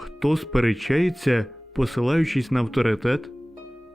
Хто сперечається, посилаючись на авторитет,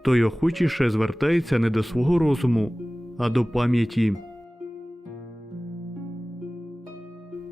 той охочіше звертається не до свого розуму, а до пам'яті.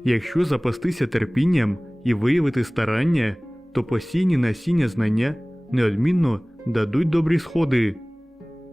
Якщо запастися терпінням і виявити старання, то посійні насіння знання неодмінно дадуть добрі сходи.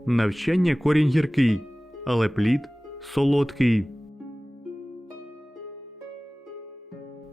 Навчання корінь гіркий, але плід солодкий.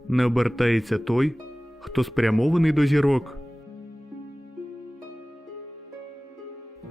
Не обертається той, хто спрямований до зірок.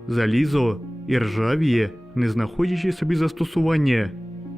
Залізо і не знаходячи собі застосування,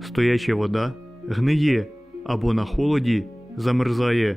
стояча вода гниє або на холоді замерзає,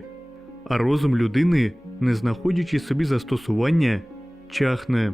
а розум людини, не знаходячи собі застосування, чахне.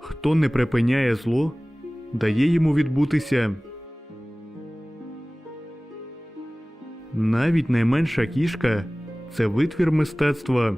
Хто не припиняє зло, дає йому відбутися. Навіть найменша кішка це витвір мистецтва.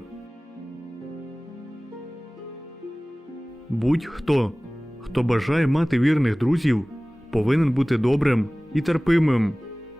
Будь-хто, хто бажає мати вірних друзів, повинен бути добрим і терпимим,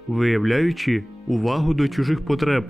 виявляючи увагу до чужих потреб.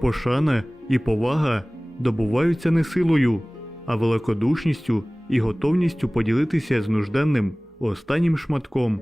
Пошана і повага добуваються не силою, а великодушністю і готовністю поділитися з нужденним останнім шматком.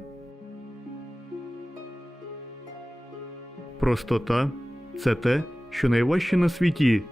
Простота це те, що найважче на світі,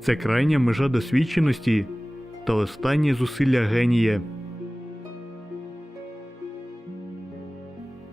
це крайня межа досвідченості та останнє зусилля генія.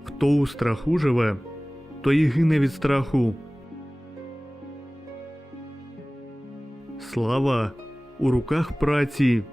Хто у страху живе, той і гине від страху. Слава у руках праці.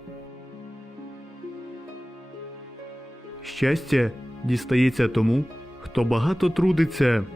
Щастя дістається тому, хто багато трудиться.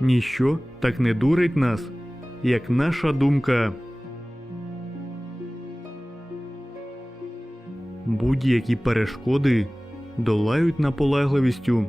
Ніщо так не дурить нас, як наша думка. Будь-які перешкоди долають наполегливістю.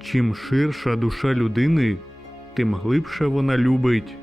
Чим ширша душа людини, тим глибше вона любить.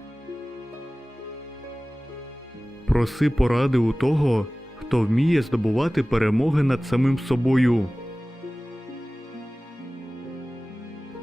Проси поради у того, хто вміє здобувати перемоги над самим собою.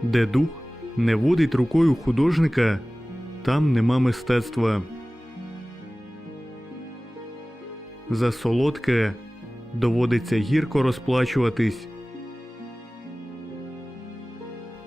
Де дух не водить рукою художника, там нема мистецтва. За солодке доводиться гірко розплачуватись.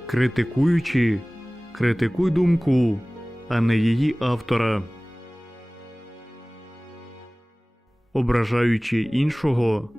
Критикуючи, критикуй думку, а не її автора. Ображаючи іншого,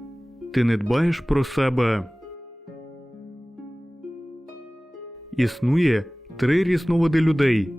ти не дбаєш про себе. Існує три різновиди людей: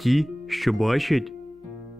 ті, що бачать,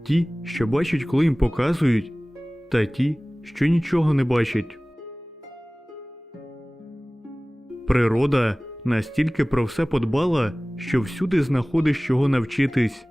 ті, що бачать, коли їм показують, та ті, що нічого не бачать. Природа настільки про все подбала, що всюди знаходиш чого навчитись.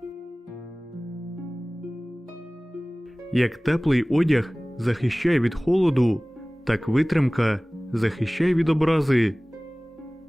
Як теплий одяг захищає від холоду, так витримка захищає від образи.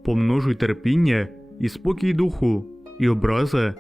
Помножуй терпіння і спокій духу, і образа,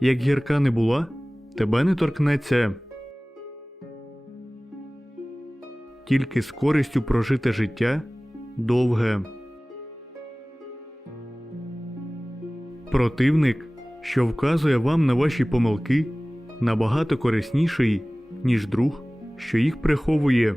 як гірка не була, тебе не торкнеться. Тільки з користю прожите життя довге. Противник, що вказує вам на ваші помилки, набагато корисніший, ніж друг, що їх приховує.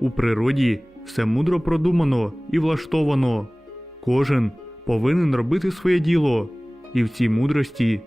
У природі все мудро продумано і влаштовано. Кожен повинен робити своє діло, і в цій мудрості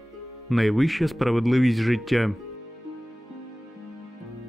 найвища справедливість життя.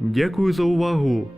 Дякую за увагу.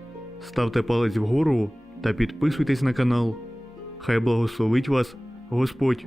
Ставте палець вгору та підписуйтесь на канал. Хай благословить вас Господь.